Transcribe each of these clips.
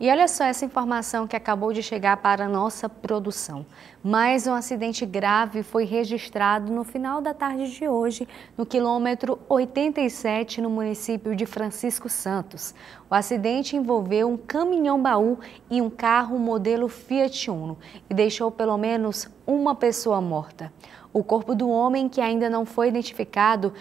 E olha só essa informação que acabou de chegar para a nossa produção. Mais um acidente grave foi registrado no final da tarde de hoje, no quilômetro 87, no município de Francisco Santos. O acidente envolveu um caminhão-baú e um carro modelo Fiat Uno e deixou pelo menos uma pessoa morta. O corpo do homem, que ainda não foi identificado,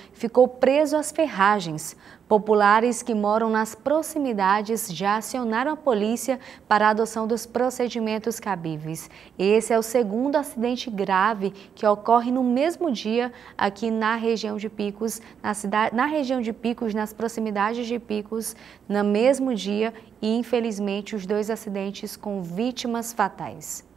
ficou preso às ferragens. Populares que moram nas proximidades já acionaram a polícia para a adoção dos procedimentos cabíveis. Esse é o segundo acidente grave que ocorre no mesmo dia aqui na região de Picos, na, cidade, na região de Picos, nas proximidades de Picos, no mesmo dia e infelizmente os dois acidentes com vítimas fatais.